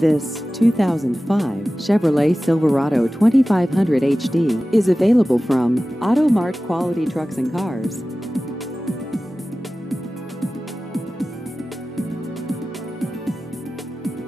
This 2005 Chevrolet Silverado 2500 HD is available from Auto Mart Quality Trucks and Cars.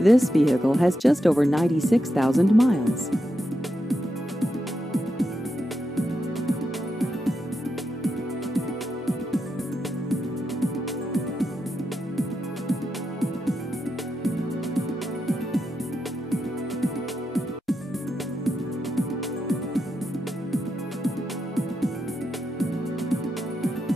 This vehicle has just over 96,000 miles.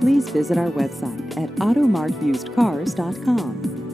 Please visit our website at automartusedcars.com.